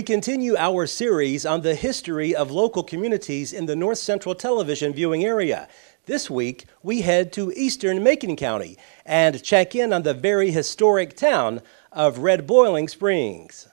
We continue our series on the history of local communities in the North Central television viewing area. This week, we head to eastern Macon County and check in on the very historic town of Red Boiling Springs.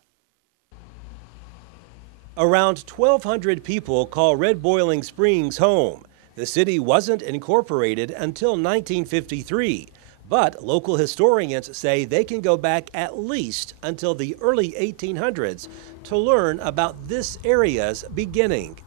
Around 1,200 people call Red Boiling Springs home. The city wasn't incorporated until 1953. But local historians say they can go back at least until the early 1800s to learn about this area's beginning.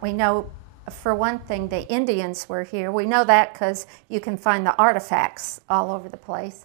We know, for one thing, the Indians were here. We know that because you can find the artifacts all over the place.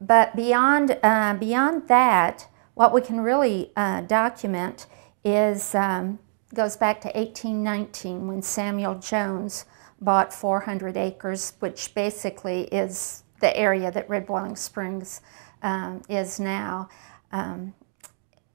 But beyond, uh, beyond that, what we can really uh, document is um, goes back to 1819 when Samuel Jones bought 400 acres, which basically is the area that Red Boiling Springs um, is now. Um,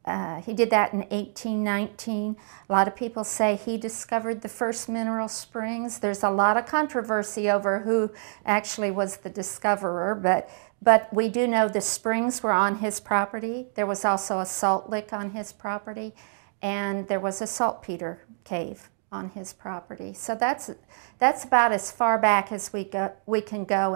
uh, he did that in 1819. A lot of people say he discovered the first mineral springs. There's a lot of controversy over who actually was the discoverer, but, but we do know the springs were on his property. There was also a salt lick on his property, and there was a saltpeter cave on his property. So that's that's about as far back as we go we can go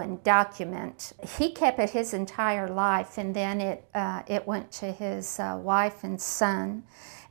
and document. He kept it his entire life, and then it uh, it went to his uh, wife and son,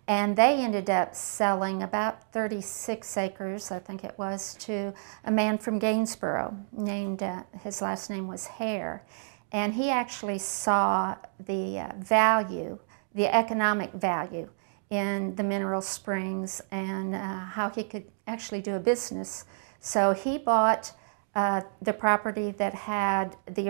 and they ended up selling about 36 acres, I think it was, to a man from Gainsboro named uh, his last name was Hare, and he actually saw the uh, value, the economic value in the mineral springs and uh, how he could actually do a business. So he bought uh, the property that had the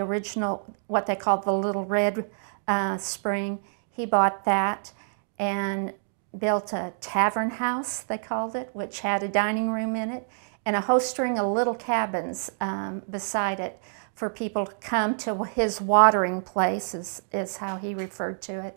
original, what they called the Little Red uh, Spring. He bought that and built a tavern house, they called it, which had a dining room in it and a whole string of little cabins um, beside it for people to come to his watering place, is, is how he referred to it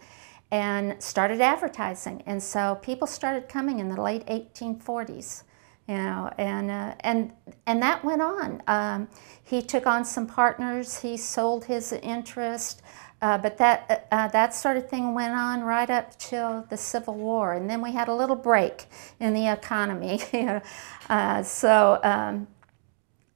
and started advertising. And so people started coming in the late 1840s, you know, and, uh, and, and that went on. Um, he took on some partners, he sold his interest, uh, but that, uh, uh that sort of thing went on right up till the Civil War. And then we had a little break in the economy. Uh, so um,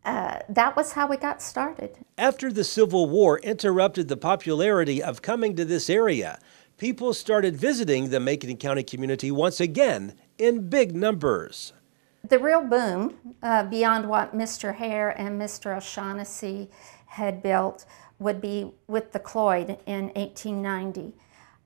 uh, that was how we got started. After the Civil War interrupted the popularity of coming to this area, people started visiting the Macon County community once again in big numbers. The real boom, uh, beyond what Mr. Hare and Mr. O'Shaughnessy had built, would be with the Cloyd in 1890.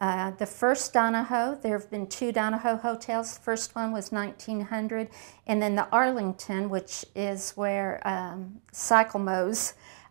Uh, the first Donoho, there have been two Donoho hotels. The first one was 1900, and then the Arlington, which is where um,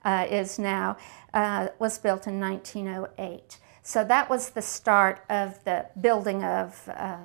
uh, is now, uh, was built in 1908. So that was the start of the building of uh,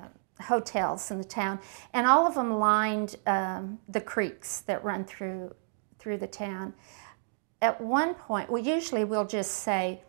hotels in the town, and all of them lined um, the creeks that run through through the town. At one point, well, usually we'll just say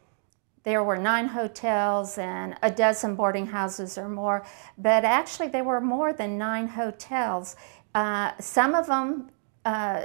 there were nine hotels and a dozen boarding houses or more, but actually there were more than nine hotels. Uh, some of them uh,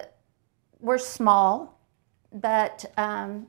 were small, but um,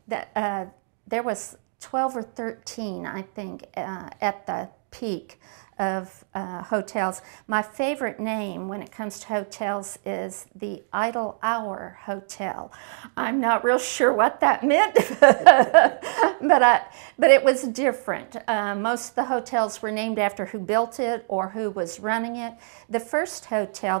that, uh, there was 12 or 13, I think, uh, at the peak of uh, hotels. My favorite name when it comes to hotels is the Idle Hour Hotel. I'm not real sure what that meant, but, I, but it was different. Uh, most of the hotels were named after who built it or who was running it. The first hotel,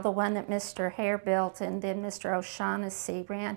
the one that Mr. Hare built and then Mr. O'Shaughnessy ran,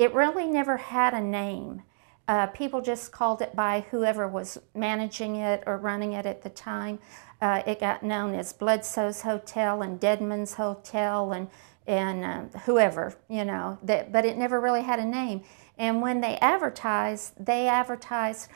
it really never had a name. Uh, people just called it by whoever was managing it or running it at the time. Uh, it got known as Bledsoe's Hotel and Deadman's Hotel and, and uh, whoever, you know, that, but it never really had a name. And when they advertised, they advertised,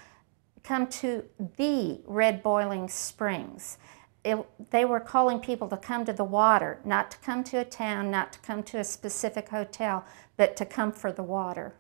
come to the Red Boiling Springs. It, they were calling people to come to the water, not to come to a town, not to come to a specific hotel, but to come for the water.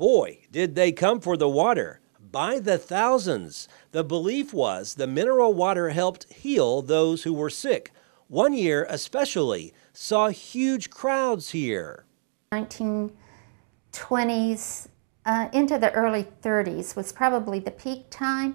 Boy, did they come for the water. By the thousands. The belief was the mineral water helped heal those who were sick. One year, especially, saw huge crowds here. 1920s uh, into the early 30s was probably the peak time,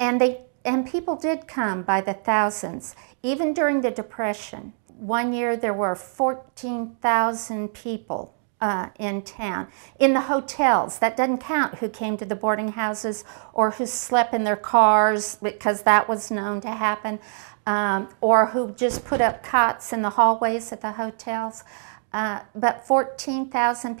and they and people did come by the thousands, even during the Depression. One year there were 14,000 people uh, in town. In the hotels, that doesn't count who came to the boarding houses or who slept in their cars because that was known to happen, um, or who just put up cots in the hallways at the hotels. Uh, but 14,000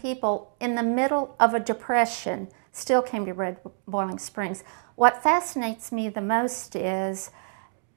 people in the middle of a depression still came to Red Boiling Springs. What fascinates me the most is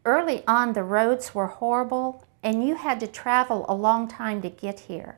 early on the roads were horrible and you had to travel a long time to get here.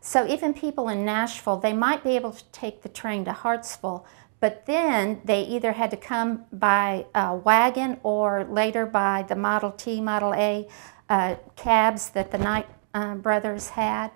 So even people in Nashville, they might be able to take the train to Hartsville, but then they either had to come by wagon or later by the Model T, Model A uh, cabs that the Knight uh, brothers had.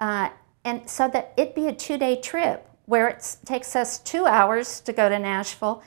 Uh, and so that it'd be a two-day trip where it takes us two hours to go to Nashville.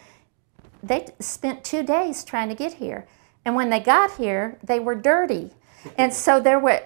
They spent two days trying to get here. And when they got here, they were dirty. And so there were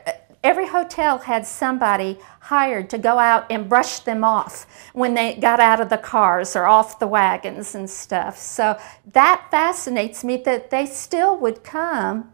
every hotel had somebody hired to go out and brush them off when they got out of the cars or off the wagons and stuff. So that fascinates me that they still would come,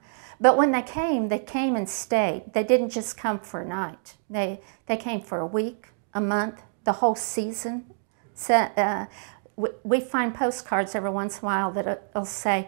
but when they came, they came and stayed. They didn't just come for a night. They they came for a week, a month, the whole season. So, uh, we, we find postcards every once in a while that will say,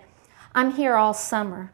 "I'm here all summer."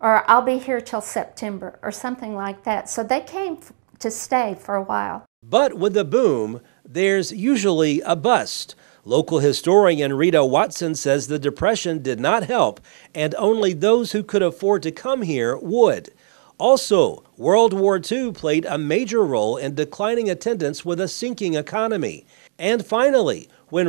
Or I'll be here till September or something like that. So they came to stay for a while. But with the boom, there's usually a bust. Local historian Rita Watson says the Depression did not help, and only those who could afford to come here would. Also, World War II played a major role in declining attendance with a sinking economy. And finally, when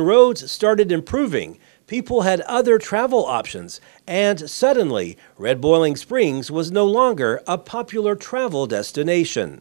roads started improving, people had other travel options, and suddenly, Red Boiling Springs was no longer a popular travel destination.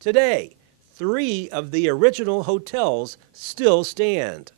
Today, three of the original hotels still stand.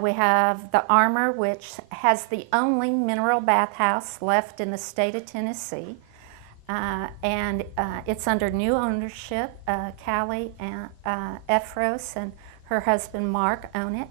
We have the Armour, which has the only mineral bathhouse left in the state of Tennessee. Uh, and uh, it's under new ownership. Uh, Callie and uh, Ephros and her husband Mark own it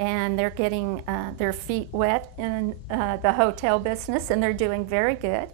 and they're getting uh, their feet wet in uh, the hotel business, and they're doing very good.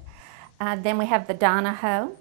Uh, then we have the Donoho,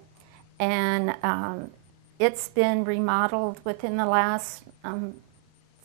and um, it's been remodeled within the last um,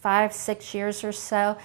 five, six years or so,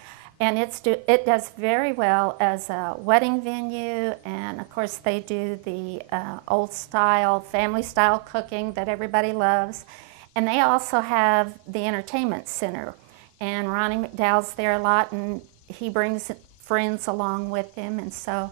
and it's do, it does very well as a wedding venue, and of course they do the uh, old style, family style cooking that everybody loves, and they also have the entertainment center and Ronnie McDowell's there a lot, and he brings friends along with him, and so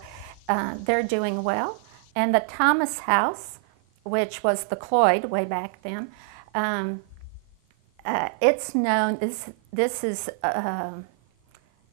uh, they're doing well. And the Thomas House, which was the Cloyd way back then, um, uh, it's known, this, this is uh,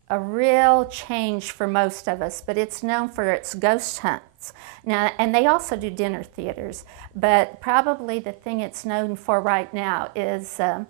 a real change for most of us, but it's known for its ghost hunts. Now, and they also do dinner theaters, but probably the thing it's known for right now is um,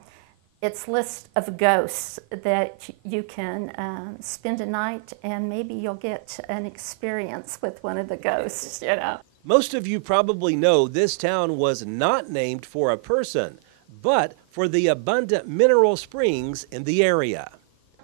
its list of ghosts that you can um, spend a night and maybe you'll get an experience with one of the ghosts, you know. Most of you probably know this town was not named for a person, but for the abundant mineral springs in the area.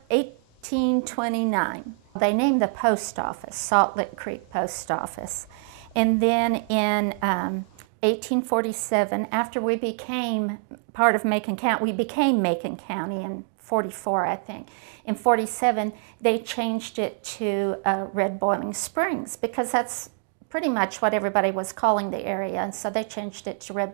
1829, they named the post office Salt Lick Creek Post Office. And then in um, 1847, after we became part of Macon County, we became Macon County in 44, I think. In 47, they changed it to uh, Red Boiling Springs because that's pretty much what everybody was calling the area, and so they changed it to Red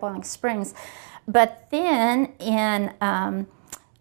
Boiling Springs. But then in um,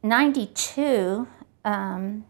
92, um,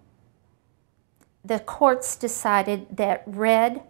the courts decided that Red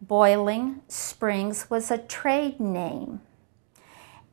Boiling Springs was a trade name.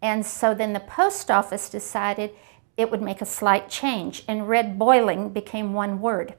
And so then the post office decided it would make a slight change, and red boiling became one word.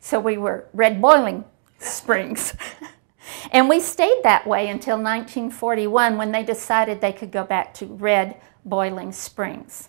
So we were red boiling springs. and we stayed that way until 1941 when they decided they could go back to red boiling springs.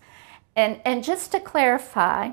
And, and just to clarify,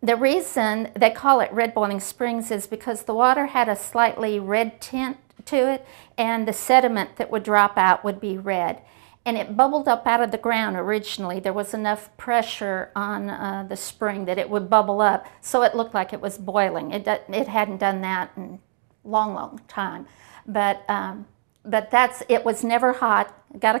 the reason they call it red boiling springs is because the water had a slightly red tint to it, and the sediment that would drop out would be red. And it bubbled up out of the ground originally. There was enough pressure on uh, the spring that it would bubble up, so it looked like it was boiling. It, it hadn't done that in a long, long time. But um, but that's it was never hot. Got to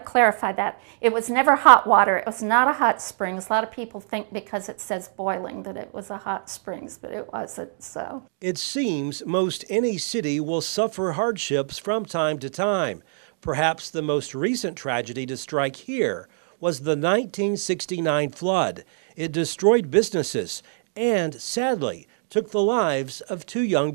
clarify that it was never hot water. It was not a hot springs. A lot of people think because it says boiling that it was a hot springs, but it wasn't. So It seems most any city will suffer hardships from time to time. Perhaps the most recent tragedy to strike here was the 1969 flood. It destroyed businesses and, sadly, took the lives of two young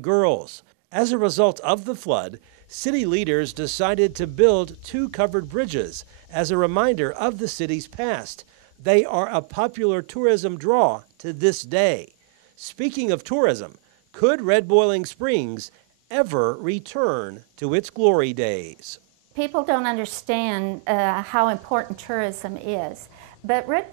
girls. As a result of the flood, city leaders decided to build two covered bridges as a reminder of the city's past. They are a popular tourism draw to this day. Speaking of tourism, could Red Boiling Springs ever return to its glory days? people don't understand uh, how important tourism is, but Red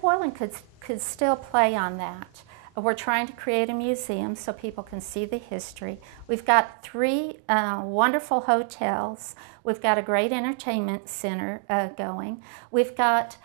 Boiling could could still play on that. We're trying to create a museum so people can see the history. We've got three uh, wonderful hotels. We've got a great entertainment center uh, going. We've got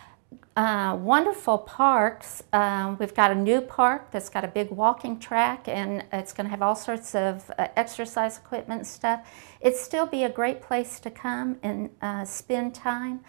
uh, wonderful parks. Um, we've got a new park that's got a big walking track and it's going to have all sorts of uh, exercise equipment and stuff. It'd still be a great place to come and uh, spend time.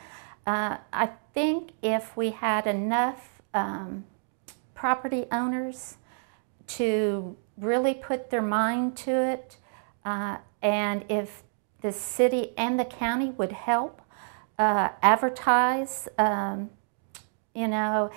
Uh, I think if we had enough um, property owners to really put their mind to it, uh, and if the city and the county would help uh, advertise, um, you know,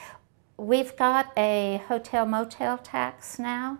we've got a hotel motel tax now,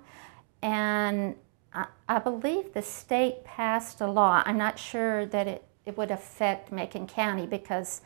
and I, I believe the state passed a law. I'm not sure that it, it would affect Macon County because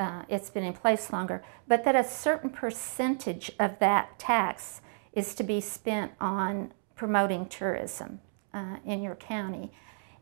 uh, it's been in place longer, but that a certain percentage of that tax is to be spent on promoting tourism uh, in your county.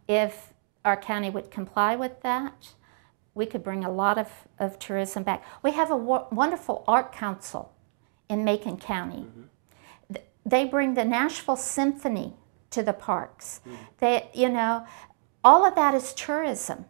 If our county would comply with that, we could bring a lot of, of tourism back. We have a wonderful art council in Macon County. Mm-hmm. They bring the Nashville Symphony to the parks. Mm-hmm. They, you know, all of that is tourism,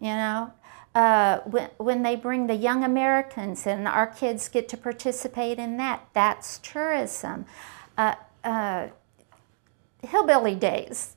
you know. Uh, when, when they bring the young Americans and our kids get to participate in that, that's tourism. Uh, uh, hillbilly days,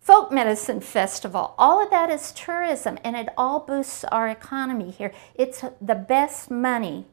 folk medicine festival, all of that is tourism and it all boosts our economy here. It's the best money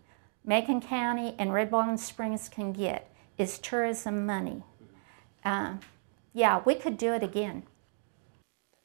Macon County and Red Boiling Springs can get is tourism money. Uh, yeah, we could do it again.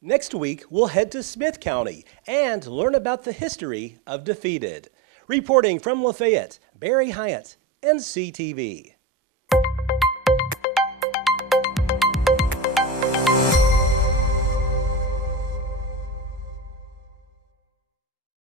Next week, we'll head to Smith County and learn about the history of Defeated. Reporting from Lafayette, Barry Hyatt, NCTV.